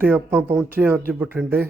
ਤੇ ਆਪਾਂ ਪਹੁੰਚੇ ਹਾਂ ਅੱਜ ਬਠਿੰਡੇ।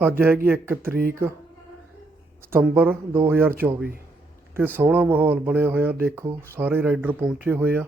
ਅੱਜ ਹੈਗੀ 1 ਤਰੀਕ, ਸਤੰਬਰ 2024 ਤੇ ਸੋਹਣਾ ਮਾਹੌਲ ਬਣਿਆ ਹੋਇਆ, ਦੇਖੋ ਸਾਰੇ ਰਾਈਡਰ ਪਹੁੰਚੇ ਹੋਏ ਆ।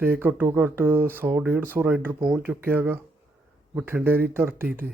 ਤੇ ਘੱਟੋ ਘੱਟ 100 150 ਰਾਈਡਰ ਪਹੁੰਚ ਚੁੱਕਿਆ ਹੈਗਾ ਬਠਿੰਡੇ ਦੀ ਧਰਤੀ ਤੇ।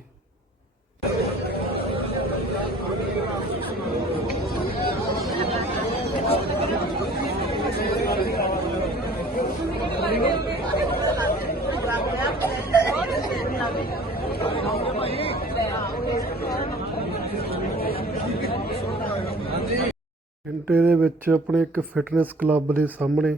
ਬਠਿੰਡੇ ਦੇ ਵਿੱਚ ਆਪਣੇ ਇੱਕ ਫਿਟਨੈਸ ਕਲੱਬ ਦੇ ਸਾਹਮਣੇ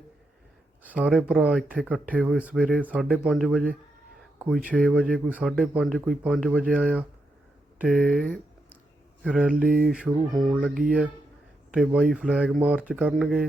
ਸਾਰੇ ਭਰਾ ਇੱਥੇ ਇਕੱਠੇ ਹੋਏ ਸਵੇਰੇ 5:30 ਵਜੇ, ਕੋਈ 6 ਵਜੇ, ਕੋਈ 5:30 ਕੋਈ 5 ਵਜੇ ਆਇਆ ਤੇ ਰੈਲੀ ਸ਼ੁਰੂ ਹੋਣ ਲੱਗੀ ਹੈ ਤੇ ਬਾਈ ਫਲੈਗ ਮਾਰਚ ਕਰਨਗੇ,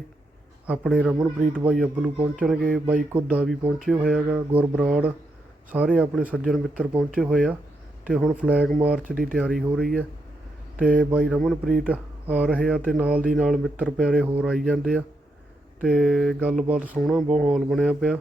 ਆਪਣੇ ਰਮਨਪ੍ਰੀਤ ਬਾਈ ਅੱਬਲੂ ਪਹੁੰਚਣਗੇ, ਬਾਈ ਘੁੱਦਾ ਵੀ ਪਹੁੰਚੇ ਹੋਇਆ ਹੈਗਾ, ਗੁਰਬਰਾੜ ਸਾਰੇ ਆਪਣੇ ਸੱਜਣ ਮਿੱਤਰ ਪਹੁੰਚੇ ਹੋਏ ਆ ਤੇ ਹੁਣ ਫਲੈਗ ਮਾਰਚ ਦੀ ਤਿਆਰੀ ਹੋ ਰਹੀ ਹੈ ਤੇ ਬਾਈ ਰਮਨਪ੍ਰੀਤ ਆ ਰਹੇ ਆ ਤੇ ਨਾਲ ਦੀ ਨਾਲ ਮਿੱਤਰ ਪਿਆਰੇ ਹੋਰ ਆਈ ਜਾਂਦੇ ਆ ਤੇ ਗੱਲਬਾਤ ਸੋਹਣਾ ਮਾਹੌਲ ਬਣਿਆ ਪਿਆ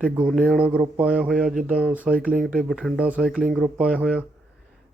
ਤੇ ਗੋਨੇਆਣਾ ਗਰੁੱਪ ਆਇਆ ਹੋਇਆ, ਜਿੱਦਾਂ ਸਾਈਕਲਿੰਗ ਤੇ ਬਠਿੰਡਾ ਸਾਈਕਲਿੰਗ ਗਰੁੱਪ ਆਇਆ ਹੋਇਆ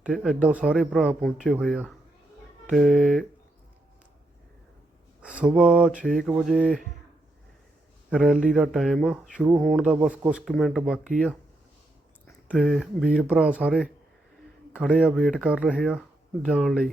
ਤੇ ਐਦਾਂ ਸਾਰੇ ਭਰਾ ਪਹੁੰਚੇ ਹੋਏ ਆ ਤੇ ਸਵੇਰ 6 ਕੁ ਵਜੇ ਰੈਲੀ ਦਾ ਟਾਈਮ ਆ, ਸ਼ੁਰੂ ਹੋਣ ਦਾ ਬਸ ਕੁਝ ਕੁ ਮਿੰਟ ਬਾਕੀ ਆ ਤੇ ਵੀਰ ਭਰਾ ਸਾਰੇ ਖੜੇ ਆ, ਵੇਟ ਕਰ ਰਹੇ ਆ ਜਾਣ ਲਈ।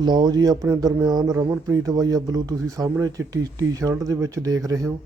ਲਓ ਜੀ, ਆਪਣੇ ਦਰਮਿਆਨ ਰਮਨਪ੍ਰੀਤ ਬਾਈ ਅਬਲੂ ਤੁਸੀਂ ਸਾਹਮਣੇ ਚਿੱਟੀ ਟੀ-ਸ਼ਰਟ ਦੇ ਵਿੱਚ ਦੇਖ ਰਹੇ ਹੋ।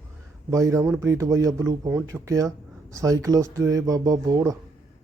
ਬਾਈ ਰਮਨਪ੍ਰੀਤ ਬਾਈ ਅਬਲੂ ਪਹੁੰਚ ਚੁੱਕਿਆ, ਸਾਈਕਲਿਸਟ ਦੇ ਬਾਬਾ ਬੋੜ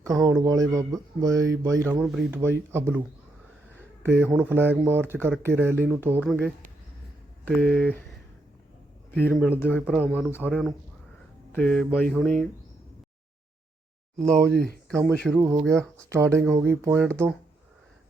ਕਹਾਉਣ ਵਾਲੇ ਬਾਬ- ਬਾਈ ਬਾਈ ਰਮਨਪ੍ਰੀਤ ਬਾਈ ਅਬਲੂ ਤੇ ਹੁਣ ਫਲੈਗ ਮਾਰਚ ਕਰਕੇ ਰੈਲੀ ਨੂੰ ਤੋਰਨਗੇ ਤੇ ਫਿਰ ਮਿਲਦੇ ਹੋਏ ਭਰਾਵਾਂ ਨੂੰ ਸਾਰਿਆਂ ਨੂੰ। ਤੇ ਬਾਈ ਹੁਣੀ ਲਓ ਜੀ, ਕੰਮ ਸ਼ੁਰੂ ਹੋ ਗਿਆ, ਸਟਾਰਟਿੰਗ ਹੋ ਗਈ ਪੁਆਇੰਟ ਤੋਂ।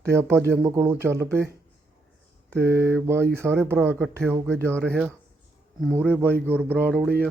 ਤੇ ਆਪਾਂ ਜਿਮ ਕੋਲੋਂ ਚੱਲ ਪਏ। ਤੇ ਬਾਈ ਸਾਰੇ ਭਰਾ ਇਕੱਠੇ ਹੋ ਕੇ ਜਾ ਰਹੇ ਆ। ਮੂਰੇ ਬਾਈ ਗੁਰਬਰਾੜ ਹੋਣੀ ਆ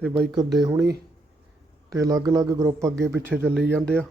ਤੇ ਬਾਈ ਕੱਦੇ ਹੋਣੀ ਤੇ ਅਲੱਗ-ਅਲੱਗ ਗਰੁੱਪ ਅੱਗੇ ਪਿੱਛੇ ਚੱਲੀ ਜਾਂਦੇ ਆ।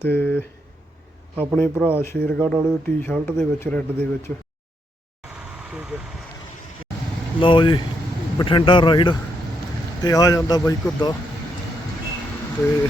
ਤੇ ਆਪਣੇ ਭਰਾ ਸ਼ੇਰਗੜ੍ਹ ਵਾਲੇ ਟੀ-ਸ਼ਰਟ ਦੇ ਵਿੱਚ ਰੈੱਡ ਦੇ ਵਿੱਚ। ਠੀਕ ਹੈ ਲਓ ਜੀ, ਬਠਿੰਡਾ ਰਾਈਡ ਤੇ ਆ ਜਾਂਦਾ ਬਾਈ ਘੁੱਦਾ। ਤੇ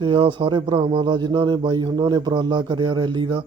ਤੇ ਆ ਸਾਰੇ ਭਰਾਵਾਂ ਦਾ, ਜਿਨ੍ਹਾਂ ਨੇ ਬਾਈ, ਉਹਨਾਂ ਨੇ ਉਪਰਾਲਾ ਕਰਿਆ ਰੈਲੀ ਦਾ।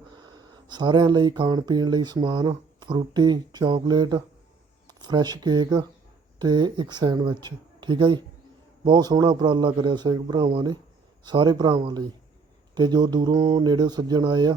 ਸਾਰਿਆਂ ਲਈ ਖਾਣ ਪੀਣ ਲਈ ਸਮਾਨ, ਫਰੂਟੀ, ਚਾਕਲੇਟ, ਫਰੈਸ਼ ਕੇਕ ਤੇ ਇੱਕ ਸੈਂਡਵਿਚ। ਠੀਕ ਹੈ ਜੀ? ਬਹੁਤ ਸੋਹਣਾ ਉਪਰਾਲਾ ਕਰਿਆ ਸਿੰਘ ਭਰਾਵਾਂ ਨੇ, ਸਾਰੇ ਭਰਾਵਾਂ ਲਈ। ਤੇ ਜੋ ਦੂਰੋਂ ਨੇੜੇ ਸੱਜਣ ਆਏ ਆ,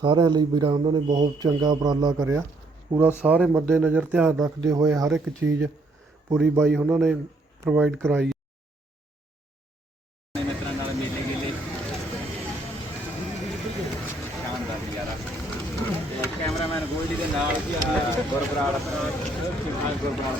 ਸਾਰਿਆਂ ਲਈ ਵੀਰਾਂ, ਉਹਨਾਂ ਨੇ ਬਹੁਤ ਚੰਗਾ ਉਪਰਾਲਾ ਕਰਿਆ। ਪੂਰਾ ਸਾਰੇ ਮੱਦੇ ਨਜ਼ਰ ਧਿਆਨ ਰੱਖਦੇ ਹੋਏ ਹਰ ਇੱਕ ਚੀਜ਼ ਪੂਰੀ ਬਾਈ ਉਹਨਾਂ ਨੇ ਪ੍ਰੋਵਾਈਡ ਕਰਾਈ ਆਪਣੇ ਮਿੱਤਰਾਂ ਨਾਲ ਮੇਲੇ ਗੇਲੇ ਸ਼ਾਨਦਾਰ ਨਜ਼ਾਰਾ ਤੇ ਕੈਮਰਾਮੈਨ ਗੋਲਡੀ ਦੇ ਨਾਲ ਅਹ, ਗੁਰਬਰਾੜ ਆਪਣਾ ਗੁਰਬਰਾੜ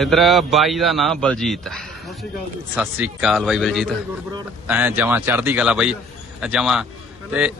ਇਧਰ ਬਾਈ ਦਾ ਨਾਮ ਬਲਜੀਤ ਸਤਿ ਸ਼੍ਰੀ ਅਕਾਲ ਬਾਈ ਬਲਜੀਤ। ਐ ਜਮਾ ਚੜਦੀ ਗੱਲ ਬਾਈ ਜਮਾ ਤੇ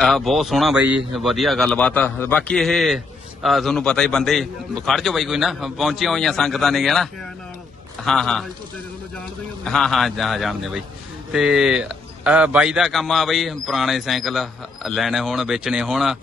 ਆ ਬਹੁਤ ਸੋਹਣਾ ਬਾਈ, ਵਧੀਆ ਗੱਲਬਾਤ ਆ। ਬਾਕੀ ਇਹ ਤੁਹਾਨੂੰ ਪਤਾ ਹੀ ਬੰਦੇ, ਖੜ ਜਾਓ ਬਾਈ ਕੋਈ ਨਾ, ਪਹੁੰਚੀਆਂ ਹੋਈਆਂ ਸੰਗਤਾਂ ਨੇ ਨਾ ਕਿਆ ਹਾਂ। ਹਾਂ ਹਾਂ ਹਾਂ ਜਾਣਦੇ ਬਾਈ। ਤੇ ਬਾਈ ਦਾ ਕੰਮ ਆ ਬਈ, ਪੁਰਾਣੇ ਸਾਈਕਲ ਲੈਣੇ ਹੋਣ, ਵੇਚਣੇ ਹੋਣ।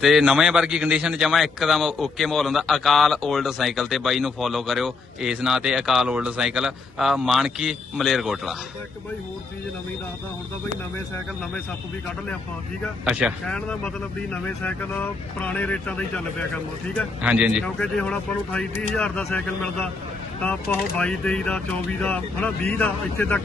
ਤੇ ਨਵੇਂ ਵਰਗੀ ਕੰਡੀਸ਼ਨ ਜਮਾ ਇੱਕਦਮ ਓਕੇ ਮਾਹੌਲ ਹੁੰਦਾ। ਅਕਾਲ 올ਡ ਸਾਈਕਲ ਤੇ ਬਾਈ ਨੂੰ ਫੋਲੋ ਕਰਿਓ ਇਸ ਨਾਂ ਤੇ ਅਕਾਲ 올ਡ ਸਾਈਕਲ ਮਾਨਕੀ ਮਲੇਰਕੋਟਲਾ। ਇੱਕ ਬਾਈ ਹੋਰ ਚੀਜ਼ ਨਵੀਂ ਦੱਸਦਾ ਹੁਣ ਤਾਂ ਬਾਈ ਨਵੇਂ ਸਾਈਕਲ ਨਵੇਂ ਸੱਪ ਵੀ ਕੱਢ ਲਿਆ ਆਪਾਂ ਠੀਕ ਆ? ਅੱਛਾ। ਕਹਿਣ ਦਾ ਮਤਲਬ ਵੀ ਨਵੇਂ ਸਾਈਕਲ ਪੁਰਾਣੇ ਰੇਟਾਂ ਦਾ ਹੀ ਚੱਲ ਪਿਆ ਕੰਮ ਠੀਕ ਆ? ਹਾਂਜੀ ਹਾਂਜੀ। ਕਿਉਂਕਿ ਜੇ ਹੁਣ ਆਪਾਂ ਨੂੰ 28 30 ਹਜ਼ਾਰ ਦਾ ਸਾਈਕਲ ਮਿਲਦਾ ਤਾਂ ਆਪਾਂ ਉਹ 22 23 ਦਾ 24 ਦਾ ਹਨਾ 20 ਦਾ ਇੱਥੇ ਤੱਕ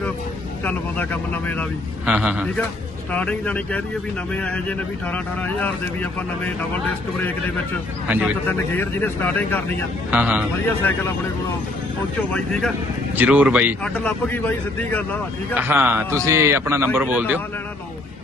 ਚੱਲ ਪਾਉਂਦਾ ਕੰਮ ਨਵੇਂ ਦਾ ਵੀ। ਹਾਂ ਹਾਂ। ਠੀਕ ਆ? ਸਟਾਰਟਿੰਗ ਜਾਨੀ ਕਹਿ ਦਈਏ ਵੀ ਨਵੇਂ ਇਹੋ ਜਿਹੇ ਨੇ ਵੀ 18 18000 ਦੇ ਵੀ ਆਪਾਂ ਨਵੇਂ ਡਬਲ ਡਿਸਕ ਬ੍ਰੇਕ ਦੇ ਵਿੱਚ ਹਾਂਜੀ। ਸੱਤ ਤਿੰਨ ਗੇਅਰ ਜਿਹਨੇ ਸਟਾਰਟਿੰਗ ਕਰਨੀ ਆ। ਹਾਂ ਹਾਂ। ਵਧੀਆ ਸਾਈਕਲ ਆਪਣੇ ਕੋਲ ਪਹੁੰਚੋ ਬਾਈ ਠੀਕ ਆ? ਜਰੂਰ ਬਾਈ। ਅੱਡ ਲੱਭ ਗਈ ਬਾਈ ਸਿੱਧੀ ਗੱਲ ਆ ਠੀਕ ਆ? ਹਾਂ ਤੁਸੀਂ ਆਪਣਾ ਨੰਬਰ ਬੋਲ ਦਿਓ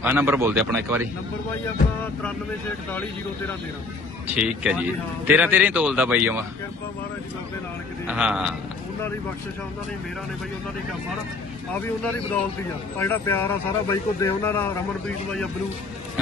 ਆ ਨੰਬਰ ਬੋਲ ਦਿਓ ਆਪਣਾ ਇੱਕ ਵਾਰੀ। ਨੰਬਰ ਬਾਈ ਆਪਣਾ 9364401313 ਠੀਕ ਹੈ ਜੀ। ਤੇਰਾ ਤੇਰੇ ਹੀ ਤੋਲਦਾ ਬਾਈ ਜਮਾ ਕਿਰਪਾ ਮਹਾਰਾਜ ਜੀ ਬਾਬੇ ਨਾਨਕ ਦੀ। ਹਾਂ। ਉਹਨਾਂ ਦੀ ਬਖਸ਼ਿਸ਼ ਆ ਉਹਨਾਂ ਦੀ ਮੇਰਾ ਨੇ ਬਾਈ ਉਹਨਾਂ ਦੀ ਕੰਮ ਆ ਆ ਵੀ ਉਹਨਾਂ ਦੀ ਬਦੌਲਤ ਹੀ ਆ। ਆ ਜਿਹੜਾ ਪਿਆਰ ਆ ਸਾਰਾ ਬਾਈ ਕੋ ਦੇ ਉਹਨਾਂ ਦਾ ਰਮਨਪ੍ਰੀਤ ਬਾਈ ਅਬਲੂ ਆ।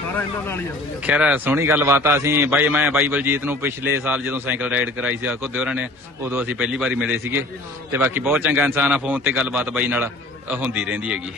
ਸਾਰਾ ਇਹਨਾਂ ਨਾਲ ਹੀ ਆ ਬਾਈ। ਖੈਰ ਸੋਹਣੀ ਗੱਲਬਾਤ ਆ ਅਸੀਂ। ਬਾਈ ਮੈਂ ਬਾਈ ਬਲਜੀਤ ਨੂੰ ਪਿਛਲੇ ਸਾਲ ਜਦੋਂ ਸਾਈਕਲ ਰਾਈਡ ਕਰਾਈ ਸੀ ਆਕੋ ਹੋਰਾਂ ਨੇ ਉਦੋਂ ਅਸੀਂ ਪਹਿਲੀ ਵਾਰੀ ਮਿਲੇ ਸੀਗੇ। ਤੇ ਬਾਕੀ ਬਹੁਤ ਚੰਗਾ ਇਨਸਾਨ ਆ ਫੋਨ ਤੇ ਗੱਲਬਾਤ ਬਾਈ ਨਾਲ ਹੁੰਦੀ ਰਹਿੰਦੀ ਹੈਗੀ।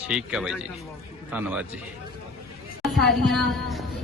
ਠੀਕ ਹੈ ਬਾਈ ਜੀ। ਧੰਨਵਾਦ ਜੀ। ਸਾਰੀਆਂ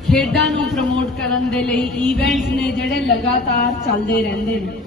ਖੇਡਾਂ ਨੂੰ ਪ੍ਰਮੋਟ ਕਰਨ ਦੇ ਲਈ ਇਵੈਂਟਸ ਨੇ ਜਿਹੜੇ ਲਗਾਤਾਰ ਚੱਲਦੇ ਰਹਿੰਦੇ ਨੇ।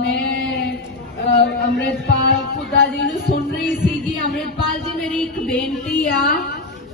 ਮੈਂ ਅਮਰਿਤਪਾਲ ਖੁੱਦਾ ਜੀ ਨੂੰ ਸੁਣ ਰਹੀ ਸੀਗੀ। ਅਮਰਿਤਪਾਲ ਜੀ, ਮੇਰੀ ਇੱਕ ਬੇਨਤੀ ਆ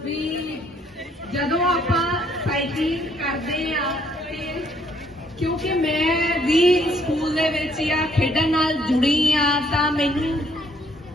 ਵੀ ਜਦੋਂ ਆਪਾਂ ਸਾਈਕਲਿੰਗ ਕਰਦੇ ਆ ਕਿਉਂਕਿ ਮੈਂ ਵੀ ਸਕੂਲ ਦੇ ਵਿੱਚ ਜਾਂ ਖੇਡਾਂ ਨਾਲ ਜੁੜੀ ਆ, ਤਾਂ ਮੈਨੂੰ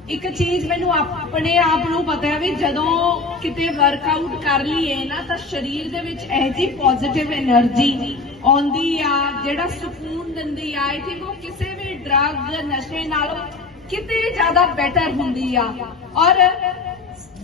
ਇੱਕ ਚੀਜ਼ ਮੈਨੂੰ ਆਪਣੇ ਆਪ ਨੂੰ ਪਤਾ ਹੈ ਵੀ ਜਦੋਂ ਕਿਤੇ ਵਰਕਆਊਟ ਕਰ ਲਈਏ ਨਾ, ਤਾਂ ਸਰੀਰ ਦੇ ਵਿੱਚ ਇਹ ਜੀ ਪੋਜ਼ਿਟਿਵ એનર્ਜੀ ਆਉਂਦੀ ਆ, ਜਿਹੜਾ ਸਕੂਨ ਦਿੰਦੀ ਆ ਆਈ ਥਿੰਕ ਉਹ ਕਿਸੇ ਸ਼ਰਾਬ ਨਸ਼ੇ ਨਾਲ ਕਿਤੇ ਜ਼ਿਆਦਾ ਬੈਟਰ ਹੁੰਦੀ ਆ। ਔਰ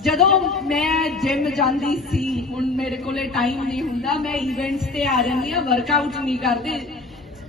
ਜਦੋਂ ਮੈਂ ਜਿਮ ਜਾਂਦੀ ਸੀ, ਹੁਣ ਮੇਰੇ ਕੋਲੇ ਟਾਈਮ ਨਹੀਂ ਹੁੰਦਾ, ਮੈਂ ਇਵੈਂਟਸ ਤੇ ਆ ਰਹੀ ਆ ਵਰਕਆਊਟ ਨਹੀਂ ਕਰਦੀ।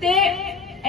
ਤੇ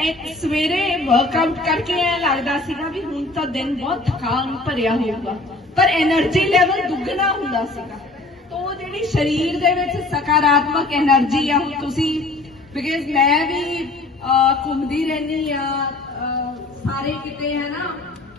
ਇੱਕ ਸਵੇਰੇ ਵਰਕਆਊਟ ਕਰਕੇ ਐ ਲੱਗਦਾ ਸੀਗਾ ਵੀ ਹੁਣ ਤਾਂ ਦਿਨ ਬਹੁਤ ਥਕਾਨ ਭਰਿਆ ਹੋਊਗਾ। ਪਰ એનર્ਜੀ ਲੈਵਲ ਦੁੱਗਣਾ ਹੁੰਦਾ ਸੀਗਾ। ਤੋਂ ਜਿਹੜੀ ਸਰੀਰ ਦੇ ਵਿੱਚ ਸਕਾਰਾਤਮਕ એનર્ਜੀ ਆ, ਹੁਣ ਤੁਸੀਂ ਬਿਕਾਜ਼ ਮੈਂ ਵੀ ਘੁੰਮਦੀ ਰਹਿੰਦੀ ਆ ਸਾਰੇ ਕਿਤੇ ਹੈ ਨਾ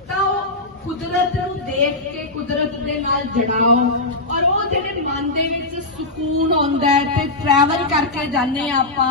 ਤਾਂ ਉਹ ਕੁਦਰਤ ਨੂੰ ਦੇਖ ਕੇ ਕੁਦਰਤ ਦੇ ਨਾਲ ਜੜਾਓ ਔਰ ਉਹ ਜਿਹੜੇ ਮਨ ਦੇ ਵਿੱਚ ਸਕੂਨ ਆਉਂਦਾ ਹੈ ਤੇ ਟਰੈਵਲ ਕਰਕੇ ਜਾਂਦੇ ਆਪਾਂ।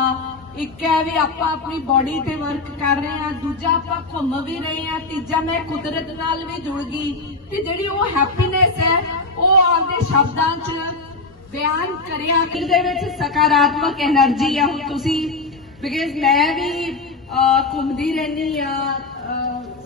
ਇੱਕ ਹੈ ਵੀ ਆਪਾਂ ਆਪਣੀ ਬਾਡੀ ਤੇ ਵਰਕ ਕਰ ਰਹੇ ਆ ਦੂਜਾ ਆਪਾਂ ਘੁੰਮ ਵੀ ਰਹੇ ਆ ਤੀਜਾ ਮੈਂ ਕੁਦਰਤ ਨਾਲ ਵੀ ਜੁੜ ਗਈ। ਤੇ ਜਿਹੜੀ ਉਹ ਹੈਪੀਨੈਸ ਹੈ, ਉਹ ਆਪਦੇ ਸ਼ਬਦਾਂ 'ਚ ਬਿਆਨ ਕਰਿਆ ਕਿ ਦੇ ਵਿੱਚ ਸਕਾਰਾਤਮਕ એનર્ਜੀ ਆ। ਹੁਣ ਤੁਸੀਂ ਬਿਕਾਜ਼ ਮੈਂ ਵੀ ਘੁੰਮਦੀ ਰਹਿੰਦੀ ਆ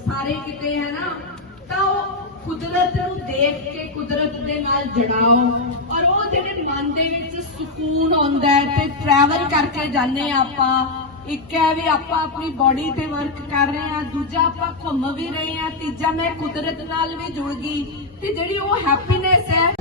ਸਾਰੇ ਕਿਤੇ ਹੈ ਨਾ, ਤਾਂ ਉਹ ਕੁਦਰਤ ਨੂੰ ਦੇਖ ਕੇ ਕੁਦਰਤ ਦੇ ਨਾਲ ਜੜਾਓ ਔਰ ਉਹ ਜਿਹੜੇ ਮਨ ਦੇ ਵਿੱਚ ਸਕੂਨ ਆਉਂਦਾ ਹੈ ਤੇ ਟਰੈਵਲ ਕਰਕੇ ਜਾਂਦੇ ਆਪਾਂ। ਇੱਕ ਹੈ ਵੀ ਆਪਾਂ ਆਪਣੀ ਬਾਡੀ ਤੇ ਵਰਕ ਕਰ ਰਹੇ ਹਾਂ, ਦੂਜਾ ਆਪਾਂ ਘੁੰਮ ਵੀ ਰਹੇ ਹਾਂ, ਤੀਜਾ ਮੈਂ ਕੁਦਰਤ ਨਾਲ ਵੀ ਜੁੜ ਗਈ। ਤੇ ਜਿਹੜੀ ਉਹ ਹੈਪੀਨੈਸ ਹੈ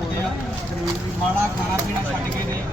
ਮਾੜਾ ਖਾਣਾ ਪੀਣਾ ਛੱਡ ਕੇ ਨੇ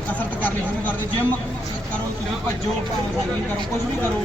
ਕਸਰਤ ਕਰਨੀ ਸ਼ੁਰੂ ਕਰ ਦਿਓ ਜਿਮ ਕਰੋ ਤੁਸੀਂ ਭੱਜੋ ਸਾਈਕਲਿੰਗ ਕਰੋ ਕੁਝ ਵੀ ਕਰੋ,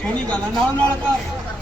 ਸੋਹਣੀ ਗੱਲ ਨਾਲ ਨਾਲ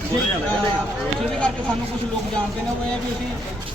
ਜਿਹਦੇ ਕਰਕੇ ਸਾਨੂੰ ਕੁਝ ਲੋਕ ਜਾਣਦੇ ਨੇ, ਉਹ ਇਹ ਵੀ ਅਸੀਂ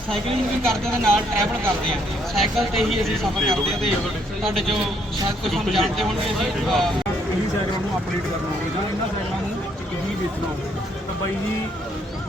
ਸਾਈਕਲਿੰਗ ਵੀ ਕਰਦੇ ਹਾਂ ਨਾਲ ਟਰੈਵਲ ਕਰਦੇ ਹਾਂ। ਸਾਈਕਲ ਤੇ ਹੀ ਅਸੀਂ ਸਫ਼ਰ ਕਰਦੇ ਹਾਂ ਤੇ ਤੁਹਾਡੇ ਜੋ ਸ਼ਾਇਦ ਕੁਝ ਸਾਨੂੰ ਜਾਣਦੇ ਹੋਣਗੇ, ਅਸੀਂ ਇਹੀ ਸਾਈਕਲਾਂ ਨੂੰ ਅਪਡੇਟ ਕਰਨਾ ਹੋਵੇ ਜਾਂ ਇਹਨਾਂ ਸਾਈਕਲਾਂ ਨੂੰ ਤੁਸੀਂ ਵੇਚਣਾ ਹੋਵੇ ਤਾਂ ਬਾਈ ਜੀ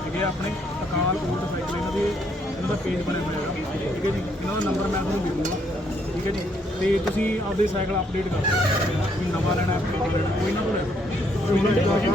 ਹੈਗੇ ਆਪਣੇ ਅਕਾਲ ਓਲਡ ਸਾਈਕਲ ਇਹਨਾਂ ਦੇ ਇਹਨਾਂ ਦਾ ਪੇਜ ਬਣਿਆ ਹੋਇਆ ਠੀਕ ਹੈ ਜੀ, ਇਹਨਾਂ ਦਾ ਨੰਬਰ ਮੈਂ ਤੁਹਾਨੂੰ ਦੇ ਦੂੰਗਾ। ਠੀਕ ਹੈ ਜੀ? ਤੇ ਤੁਸੀਂ ਆਪਦੇ ਸਾਈਕਲ ਅਪਡੇਟ ਕਰ ਸਕਦੇ ਹੋ ਵੀ ਨਵਾਂ ਲੈਣਾ ਹੈ ਪੁਰਾਣਾ ਲੈਣਾ ਕੋਈ ਇਹਨਾਂ ਤੋਂ ਲੈ ਸਕਦੇ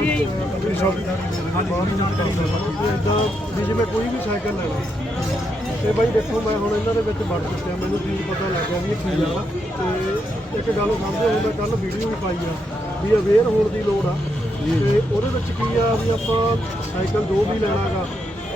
ਇਦਾਂ ਵੀ ਜਿਵੇਂ ਕੋਈ ਵੀ ਸਾਈਕਲ ਲੈਣਾ ਤੇ ਬਾਈ ਦੇਖੋ ਮੈਂ ਹੁਣ ਇਹਨਾਂ ਦੇ ਵਿੱਚ ਵੜ ਚੁੱਕਿਆ ਮੈਨੂੰ ਚੀਜ਼ ਪਤਾ ਲੱਗ ਗਿਆ ਵੀ ਇਹ ਕੀ ਆ। ਤੇ ਇੱਕ ਗੱਲ ਸਮਝੋ ਹੁਣ ਮੈਂ ਕੱਲ ਵੀਡੀਓ ਵੀ ਪਾਈ ਆ ਵੀ ਅਵੇਅਰ ਹੋਣ ਦੀ ਲੋੜ ਆ। ਤੇ ਉਹਦੇ ਵਿੱਚ ਕੀ ਆ ਵੀ ਆਪਾਂ ਸਾਈਕਲ ਜੋ ਵੀ ਲੈਣਾਗਾ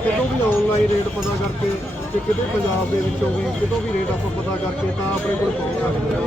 ਕਿਤੋਂ ਵੀ ਆਨਲਾਈਨ ਰੇਟ ਪਤਾ ਕਰਕੇ ਤੇ ਕਿਤੇ ਪੰਜਾਬ ਦੇ ਵਿੱਚੋਂ ਵੀ, ਕਿਤੋਂ ਵੀ ਰੇਟ ਆਪਾਂ ਪਤਾ ਕਰਕੇ ਤਾਂ ਆਪਣੇ ਕੋਲ ਪਹੁੰਚ ਸਕਦੇ ਆ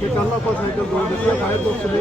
ਤੇ ਕੱਲ ਆਪਾਂ ਸਾਈਕਲ ਦੋ ਦਿੱਤੇ ਆਏ ਤੋਂ ਨੇ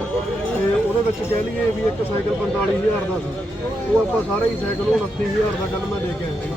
ਤੇ ਉਹਦੇ ਵਿੱਚ ਕਹਿ ਲਈਏ ਵੀ ਇੱਕ ਸਾਈਕਲ 45000 ਦਾ ਸੀ। ਉਹ ਆਪਾਂ ਸਾਰੇ ਹੀ ਸਾਈਕਲ, ਉਹ 38000 ਦਾ ਕੱਲ ਮੈਂ ਦੇ ਕੇ ਆਇਆ ਸੀ।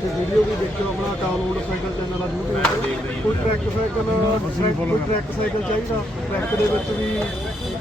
ਤੇ ਵੀਡੀਓ ਵੀ ਦੇਖਿਓ ਆਪਣਾ ਡਾਊਨਲੋਡ ਸਾਈਕਲ ਚੈਨਲ ਆ YouTube ਤੇ। ਕੋਈ ਟਰੈਕ ਸਾਈਕਲ ਟਰੈਕ- ਕੋਈ ਟਰੈਕ ਸਾਈਕਲ ਚਾਹੀਦਾ? ਟਰੈਕ ਦੇ ਵਿੱਚ ਵੀ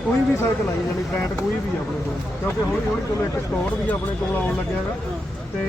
ਕੋਈ ਵੀ ਸਾਈਕਲ ਆਈ ਜਾਨੀ ਬ੍ਰਾਂਡ ਕੋਈ ਵੀ ਆਪਣੇ ਕੋਲ। ਕਿਉਂਕਿ ਹੌਲੀ ਹੌਲੀ ਚਲੋ ਇੱਕ ਸਟੋਰ ਵੀ ਆਪਣੇ ਕੋਲ ਆਉਣ ਲੱਗਿਆ ਹੈਗਾ। ਤੇ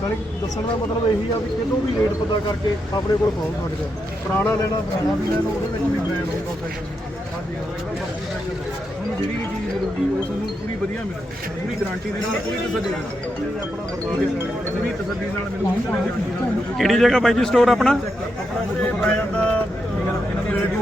ਸਾਰੀ ਦੱਸਣ ਦਾ ਮਤਲਬ ਇਹੀ ਆ ਵੀ ਕਿਤੋਂ ਵੀ ਰੇਟ ਪਤਾ ਕਰਕੇ ਆਪਣੇ ਕੋਲ ਪਹੁੰਚ ਸਕਦੇ ਆ। ਪੁਰਾਣਾ ਲੈਣਾ ਪੁਰਾਣਾ ਵੀ ਲੈ ਲਓ ਉਹਦੇ ਵਿੱਚ ਵੀ ਬ੍ਰਾਂਡ ਹੋਊਗਾ ਸਾਈਕਲ ਹਾਂਜੀ ਜਿਹੜਾ ਸਾਈਕਲ ਤੁਹਾਨੂੰ ਜਿਹੜੀ ਵੀ ਚੀਜ਼ ਮਿਲੂਗੀ ਉਹ ਤੁਹਾਨੂੰ ਪੂਰੀ ਵਧੀਆ ਮਿਲੂਗੀ। ਪੂਰੀ ਗਾਰੰਟੀ ਦੇ ਨਾਲ ਪੂਰੀ ਤਸੱਲੀ ਨਾਲ ਆਪਣਾ ਵਰਗਾ ਪੂਰੀ ਤਸੱਲੀ ਨਾਲ ਮਿਲੂਗੀ ਗਾਰੰਟੀ ਨਾਲ ਮਿਲੂਗੀ ਕਿਹੜੀ ਜਗ੍ਹਾ ਬਾਈ ਜੀ ਸਟੋਰ ਆਪਣਾ? ਆਪਣਾ ਪੈ ਜਾਂਦਾ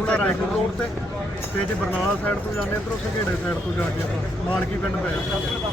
ਦਾ ਰਾਈਟ ਰੋਡ ਤੇ। ਤੇ ਜੇ ਬਰਨਾਲਾ ਸਾਈਡ ਤੋਂ ਜਾਂਦੇ ਇਧਰੋਂ ਸੰਘੇੜੇ ਸਾਈਡ ਤੋਂ ਜਾ ਕੇ ਆਪਾਂ ਮਾਲਕੀ ਪਿੰਡ ਪੈ ਜਾਂਦਾ।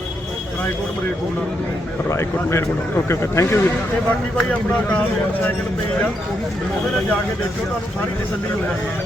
ਰਾਈਕੋਟ ਮਰੇਕੋਟ ਰਾਏਕੋਟ ਮੇਰਕੋਟ ਓਕੇ ਓਕੇ ਥੈਂਕ ਯੂ ਤੇ ਬਾਕੀ ਭਾਈ ਆਪਣਾ ਕਾਰ ਮੋਟਰਸਾਈਕਲ ਪੇਜ ਆ। ਉਹਦੇ ਨਾਲ ਜਾ ਕੇ ਦੇਖਿਓ ਤੁਹਾਨੂੰ ਸਾਰੀ ਤਸੱਲੀ ਹੋ ਜਾਣੀ ਹੈ।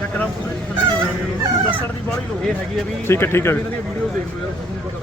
ਇੱਕਦਮ ਪੂਰੀ ਤਸੱਲੀ ਹੋ ਜਾਣੀ ਹੈ ਦੱਸਣ ਦੀ ਬਾਹਲੀ ਲੋੜ ਇਹ ਹੈਗੀ ਆ ਵੀ ਠੀਕ ਹੈ, ਠੀਕ ਹੈ ਵੀਡੀਓ ਦੇਖ ਲਓ ਯਾਰ ਤੁਹਾਨੂੰ ਪਤਾ ਲੱਗ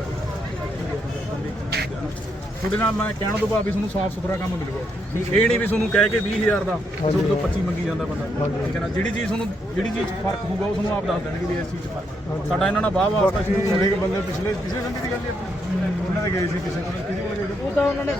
ਤੁਹਾਡੇ ਨਾਲ ਮੈਂ ਕਹਿਣ ਤੋਂ ਬਾਅਦ ਵੀ ਤੁਹਾਨੂੰ ਸਾਫ਼ ਸੁਥਰਾ ਕੰਮ ਮਿਲੂਗਾ। ਇਹ ਨਹੀਂ ਵੀ ਤੁਹਾਨੂੰ ਕਹਿ ਕੇ 20000 ਦਾ ਤੁਹਾਡੇ ਤੋਂ 25 ਮੰਗੀ ਜਾਂਦਾ ਬੰਦਾ। ਠੀਕ ਹੈ ਨਾ? ਜਿਹੜੀ ਚੀਜ਼ ਤੁਹਾਨੂੰ ਜਿਹੜੀ ਚੀਜ਼ 'ਚ ਫ਼ਰਕ ਹੋਊਗਾ ਉਹ ਤੁਹਾਨੂੰ ਆਪ ਦੱਸ ਦੇਣਗੇ ਵੀ ਇਸ ਚੀਜ਼ 'ਚ ਫ਼ਰਕ। ਸਾਡਾ ਇਹਨਾਂ ਨਾਲ ਬਾਹ ਵਾਸਤਾ ਸ਼ੁਰੂ ਹਰੇਕ ਬੰਦੇ ਪਿਛਲੇ ਪਿਛਲੇ ਸੰਦੀ ਦੀ ਗੱਲ ਹੈ ਉਹਨਾਂ ਦੇ ਗਏ ਸੀ ਕਿਸੇ ਕੋਲ ਕਿਸੇ ਕੋਲ ਉਹ ਤਾਂ ਉਹਨਾਂ ਨੇ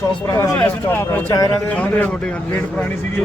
ਸਟਾਕ ਪੁਰਾਣਾ ਸੀ ਸਟਾਕ ਚਾਇਰਾਂ ਦੇ ਸਾਹਮਣੇ ਤੁਹਾਡੇ ਰੇਟ ਪੁਰਾਣੀ ਸੀਗੀ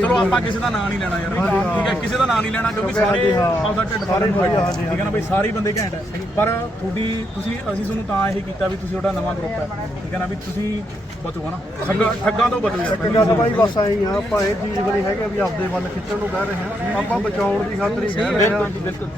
ਚਲੋ ਆਪਾਂ ਕਿਸੇ ਦਾ ਨਾਂ ਨਹੀਂ ਲੈਣਾ ਯਾਰ। ਠੀਕ ਹੈ ਕਿਸੇ ਦਾ ਨਾਂ ਨਹੀਂ ਲੈਣਾ ਕਿਉਂਕਿ ਸਾਰੇ ਆਪਦਾ ਢਿੱਡ ਸਾਰੇ ਠੀਕ ਹੈ ਨਾ ਬਈ ਸਾਰੇ ਬੰਦੇ ਘੈਂਟ ਹੈ ਪਰ ਤੁਹਾਡੀ ਤੁਸੀਂ ਅਸੀਂ ਤੁਹਾਨੂੰ ਤਾਂ ਇਹ ਕੀਤਾ ਵੀ ਤੁਸੀਂ ਤੁਹਾਡਾ ਨਵਾਂ ਗਰੁੱਪ ਹੈ ਠੀਕ ਹੈ ਨਾ ਵੀ ਤੁਸੀਂ ਬਚੋ ਹਨਾ? ਠੱਗਾ ਠੱਗਾਂ ਤੋਂ ਬਚੋ ਯਾਰ। ਗੱਲ ਬਾਈ ਬਸ ਆਈ ਆ ਆਪਾਂ ਇਹ ਚੀਜ਼ ਬਣੀ ਹੈਗਾ ਵੀ ਆਪਦੇ ਵੱਲ ਖਿੱਚਣ ਨੂੰ ਕਹਿ ਰਹੇ ਹਾਂ ਆਪਾਂ ਬਚਾਉਣ ਦੀ ਖਾਤਰ ਹੀ ਕਹਿ ਰਹੇ ਹਾਂ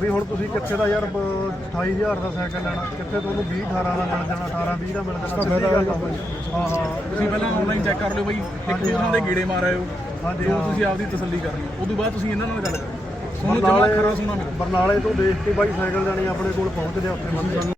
ਵੀ ਹੁਣ ਤੁਸੀਂ ਕਿੱਥੇ ਦਾ ਯਾਰ ਬ- 28000 ਦਾ ਸਾਈਕਲ ਲੈਣਾ ਕਿੱਥੇ ਤੁਹਾਨੂੰ 20 18 ਦਾ ਮਿਲ ਜਾਣਾ 18 20 ਦਾ ਮਿਲ ਜਾਣਾ ਸਿੱਧੀ ਗੱਲ ਆ ਬਾਈ। ਹਾਂ ਹਾਂ। ਤੁਸੀਂ ਪਹਿਲਾਂ ਆਨਲਾਈਨ ਚੈੱਕ ਕਰ ਲਿਓ ਬਈ ਇੱਕ ਦੇ ਗੇੜੇ ਮਾਰ ਆਇਓ ਹਾਂਜੀ, ਜੋ ਹਾਂ। ਤੁਸੀਂ ਆਪਦੀ ਤਸੱਲੀ ਕਰਨੀ ਉਦੋਂ ਬਾਅਦ ਤੁਸੀਂ ਇਹਨਾਂ ਨਾਲ ਗੱਲ ਕਰਨੀ ਤੁਹਾਨੂੰ ਜਮਾ ਖਰਾ ਸੋਨਾ ਮਿਲੂ। ਬਰਨਾਲੇ ਤੋਂ ਦੇਖ ਕੇ ਬਾਈ ਸਾਈਕਲ ਜਾਣੀ ਆਪਣੇ ਕੋਲ ਪਹੁੰਚਦੇ ਆਪਣੇ ਬੰਦੇ। ਸਾਨੂੰ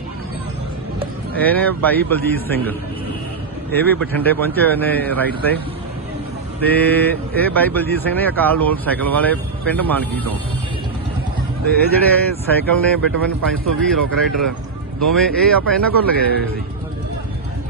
ਇਹ ਨੇ ਬਾਈ ਬਲਜੀਤ ਸਿੰਘ। ਇਹ ਵੀ ਬਠਿੰਡੇ ਪਹੁੰਚੇ ਹੋਏ ਨੇ ਰਾਈਡ ਤੇ। ਤੇ ਇਹ ਬਾਈ ਬਲਜੀਤ ਸਿੰਘ ਨੇ ਅਕਾਲ ਲੋਲ ਸਾਈਕਲ ਵਾਲੇ ਪਿੰਡ ਮਾਨਕੀ ਤੋਂ। ਤੇ ਇਹ ਜਿਹੜੇ ਸਾਈਕਲ ਨੇ ਬਿਟਵਨ 520 ਰੌਕ ਰਾਈਡਰ ਦੋਵੇਂ ਇਹ ਆਪਾਂ ਇਹਨਾਂ ਕੋਲ ਲਗਾਏ ਹੋਏ ਸੀ।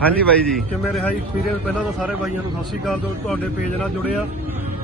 ਹਾਂਜੀ ਬਾਈ ਜੀ। ਕਿ ਕਿਵੇਂ ਰਿਹਾ ਐਕਸਪੀਰੀਅੰਸ ਪਹਿਲਾਂ ਤਾਂ ਸਾਰੇ ਬਾਈਆਂ ਨੂੰ ਸਤਿ ਸ਼੍ਰੀ ਅਕਾਲ, ਜੋ ਤੁਹਾਡੇ ਪੇਜ ਨਾਲ ਜੁੜੇ ਆ।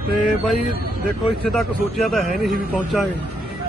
ਤੇ ਬਾਈ, ਦੇਖੋ, ਇੱਥੇ ਤੱਕ ਸੋਚਿਆ ਤਾਂ ਹੈ ਨਹੀਂ ਸੀ ਵੀ ਪਹੁੰਚਾਂਗੇ।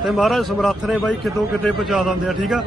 ਤੇ ਮਹਾਰਾਜ ਸਮਰੱਥ ਨੇ ਬਾਈ, ਕਿਤੋਂ ਕਿਤੇ ਪਹੁੰਚਾ ਦਿੰਦੇ ਆ, ਠੀਕ ਆ?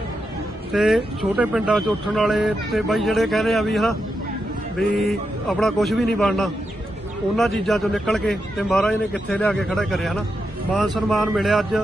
ਤੇ ਛੋਟੇ ਪਿੰਡਾਂ 'ਚ ਉੱਠਣ ਵਾਲੇ ਤੇ ਬਾਈ ਜਿਹੜੇ ਕਹਿੰਦੇ ਆ ਵੀ ਹਨਾ, ਵੀ ਆਪਣਾ ਕੁਝ ਵੀ ਨਹੀਂ ਬਣਨਾ। ਉਹਨਾਂ ਚੀਜ਼ਾਂ 'ਚੋਂ ਨਿਕਲ ਕੇ ਤੇ ਮਹਾਰਾਜ ਨੇ ਕਿੱਥੇ ਲਿਆ ਕੇ ਖੜਾ ਕਰਿਆ, ਹਨਾ? ਮਾਨ ਸਨਮਾਨ ਮਿਲਿਆ ਅੱਜ।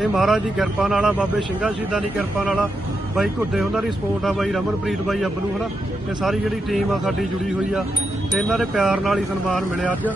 ਇਹ ਮਹਾਰਾਜ ਦੀ ਕਿਰਪਾ ਨਾਲ ਆ ਬਾਬੇ ਸਿੰਘਾ ਸ਼ਹੀਦਾਂ ਦੀ ਕਿਰਪਾ ਨਾਲ ਆ। ਬਾਈ ਘੁੱਦੇ ਉਹਨਾਂ ਦੀ ਸਪੋਰਟ ਆ ਬਾਈ ਰਮਨਪ੍ਰੀਤ ਬਾਈ ਅੱਬਲੂ ਹਨਾ? ਤੇ ਸਾਰੀ ਜਿਹੜੀ ਟੀਮ ਆ ਸਾਡੀ ਜੁੜੀ ਹੋਈ ਆ। ਤੇ ਇਹਨਾਂ ਦੇ ਪਿਆਰ ਨਾਲ ਹੀ ਸਨਮਾਨ ਮਿਲਿਆ ਅੱਜ।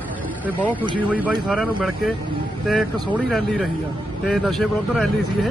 ਤੇ ਬਹੁਤ ਖੁਸ਼ੀ ਹੋਈ ਬਾਈ ਸਾਰਿਆਂ ਨੂੰ ਮਿਲ ਕੇ। ਤੇ ਇੱਕ ਸੋਹਣੀ ਰੈਲੀ ਰਹੀ ਆ। ਤੇ ਨਸ਼ੇ ਵਿਰੁੱਧ ਰੈਲੀ ਸੀ ਇਹ।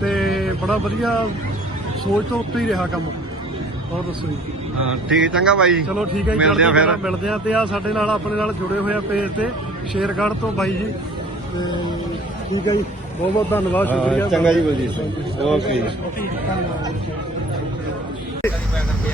ਤੇ ਬੜਾ ਵਧੀਆ ਸੋਚ ਤੋਂ ਉੱਤੇ ਹੀ ਰਿਹਾ ਕੰਮ। ਹੋਰ ਦੱਸੋ ਜੀ? ਹਾਂ, ਠੀਕ ਚੰਗਾ ਬਾਈ। ਚਲੋ ਠੀਕ ਹੈ ਜੀ ਮਿਲਦੇ ਆ ਫਿਰ। ਮਿਲਦੇ ਆ। ਤੇ ਆ ਸਾਡੇ ਨਾਲ ਆਪਣੇ ਨਾਲ ਜੁੜੇ ਹੋਏ ਆ ਪੇਜ ਤੇ ਸ਼ੇਰਗੜ੍ਹ ਤੋਂ ਬਾਈ ਜੀ। ਤੇ ਠੀਕ ਹੈ ਜੀ। ਬਹੁਤ ਬਹੁਤ ਧੰਨਵਾਦ ਸ਼ੁਕਰੀਆ। ਚੰਗਾ ਜੀ ਬਲਜੀਤ ਸਿੰਘ। ਓਕੇ ਜੀ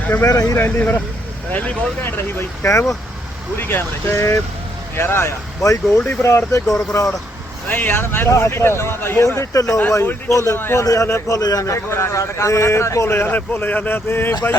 ਕਿਵੇਂ ਰਹੀ ਰੈਲੀ ਫਿਰ? ਰੈਲੀ ਬਹੁਤ ਘੈਂਟ ਰਹੀ ਬਾਈ। ਕਾਇਮ ਪੂਰੀ ਕੈਮਰੇ ਤੇ ਯਾਰਾ ਆਇਆ। ਬਾਈ ਗੋਲਡੀ ਬਰਾੜ ਤੇ ਗੁਰ ਬਰਾੜ ਨਹੀਂ ਯਾਰ ਮੈਂ ਗੋਲਡੀ ਢਿੱਲੋਂ ਆ ਬਾਈ। ਗੋਲਡੀ ਢਿੱਲੋਂ ਬਾਈ। ਭੁੱਲ ਭੁੱਲ। ਜਾਂਦੇ ਭੁੱਲ ਕੰਮ ਤੇ ਭੁੱਲ ਜਾਂਦੇ ਭੁੱਲ ਜਾਂਦੇ। ਤੇ ਬਾਈ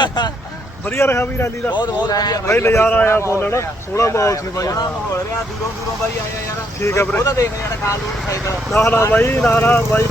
ਵਧੀਆ ਰਿਹਾ ਵੀ ਰੈਲੀ ਦਾ? ਬਹੁਤ ਬਹੁਤ ਵਧੀਆ ਬਾਈ ਨਜ਼ਾਰਾ ਆਇਆ ਬੋਲਣ। ਸੋਹਣਾ ਮਾਹੌਲ ਸੀ ਬਾਈ। ਮਾਹੌਲ ਰਿਹਾ। ਦੂਰੋਂ ਦੂਰੋਂ ਬਾਈ ਆਏ ਆ ਯਾਰ। ਠੀਕ ਆ ਵੀਰੇ। ਉਹਦਾ ਦੇਖ ਯਾਰ ਖਾਲ ਰੂਟ ਸਾਈਕਲ। ਨਾ ਨਾ ਬਾਈ ਨਾ ਨਾ ਬਾਈ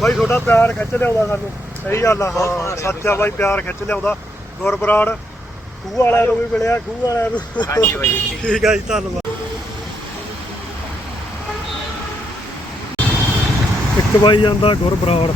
ਬਾਈ ਤੁਹਾਡਾ ਪਿਆਰ ਖਿੱਚ ਲਿਆਉਂਦਾ ਸਾਨੂੰ। ਸਹੀ ਗੱਲ ਆ ਹਾਂ ਸੱਚਾ ਬਾਈ ਪਿਆਰ ਖਿੱਚ ਲਿਆਉਂਦਾ। ਗੁਰਬਰਾੜ ਖੂਹ ਵਾਲਿਆਂ ਨੂੰ ਵੀ ਮਿਲਿਆ ਖੂਹ ਵਾਲਿਆਂ ਨੂੰ। ਹਾਂਜੀ ਬਾਈ ਠੀਕ। ਆ ਜੀ ਧੰਨਵਾਦ। ਇੱਕ ਬਾਈ ਜਾਂਦਾ ਗੁਰਬਰਾੜ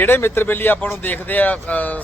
ਜਿਹੜੇ ਮਿੱਤਰ ਬੇਲੀ ਆਪਾਂ ਨੂੰ ਦੇਖਦੇ ਆ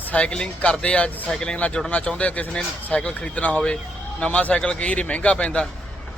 ਸਾਈਕਲਿੰਗ ਕਰਦੇ ਆ ਸਾਈਕਲਿੰਗ ਨਾਲ ਜੁੜਨਾ ਚਾਹੁੰਦੇ ਆ ਕਿਸੇ ਨੇ ਸਾਈਕਲ ਖਰੀਦਣਾ ਹੋਵੇ ਨਵਾਂ ਸਾਈਕਲ ਕਈ ਵਾਰੀ ਮਹਿੰਗਾ ਪੈਂਦਾ।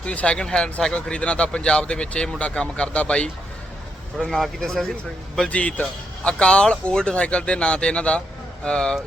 ਤੁਸੀਂ ਸੈਕੰਡ ਹੈਂਡ ਸਾਈਕਲ ਖਰੀਦਣਾ ਤਾਂ ਪੰਜਾਬ ਦੇ ਵਿੱਚ ਇਹ ਮੁੰਡਾ ਕੰਮ ਕਰਦਾ ਬਾਈ। ਤੁਹਾਡਾ ਨਾਂ ਕੀ ਦੱਸਿਆ ਸੀ? ਬਲਜੀਤ। ਅਕਾਲ 올ਡ ਸਾਈਕਲ ਦੇ ਨਾਂ ਤੇ ਇਹਨਾਂ ਦਾ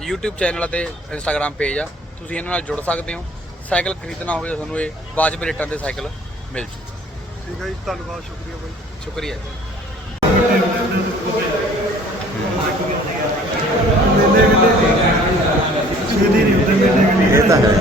YouTube ਚੈਨਲ ਅਤੇ Instagram ਪੇਜ ਆ। ਤੁਸੀਂ ਇਹਨਾਂ ਨਾਲ ਜੁੜ ਸਕਦੇ ਹੋ। ਸਾਈਕਲ ਖਰੀਦਣਾ ਹੋਵੇ ਤੁਹਾਨੂੰ ਇਹ ਵਾਜਬ ਰੇਟਾਂ ਤੇ ਸਾਈਕਲ ਮਿਲ ਜੂ। ਠੀਕ ਆ ਜੀ ਧੰਨਵਾਦ ਸ਼ੁਕਰੀਆ ਬਾਈ। ਸ਼ੁਕਰੀਆ ਜੀ ਛੇਦੀ ਨਹੀਂ ਹੁੰਦੇ ਮੇਲੇ ਗਲੀ ਇਹ ਤਾਂ ਹੈ।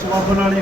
ਸਵਾਬ ਨਾਲ ਹੀ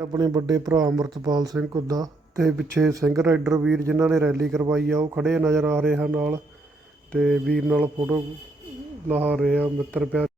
ਆਪਣੇ ਵੱਡੇ ਭਰਾ ਅਮਰਤਪਾਲ ਸਿੰਘ ਕੁੱਦਾ ਤੇ ਪਿੱਛੇ ਸਿੰਘ ਰਾਈਡਰ ਵੀਰ ਜਿਨ੍ਹਾਂ ਨੇ ਰੈਲੀ ਕਰਵਾਈ ਆ, ਉਹ ਖੜੇ ਨਜ਼ਰ ਆ ਰਹੇ ਹਨ ਨਾਲ ਤੇ ਵੀਰ ਨਾਲ ਫੋਟੋ ਲਾ ਰਹੇ ਆ ਮਿੱਤਰ ਪਿਆਰ।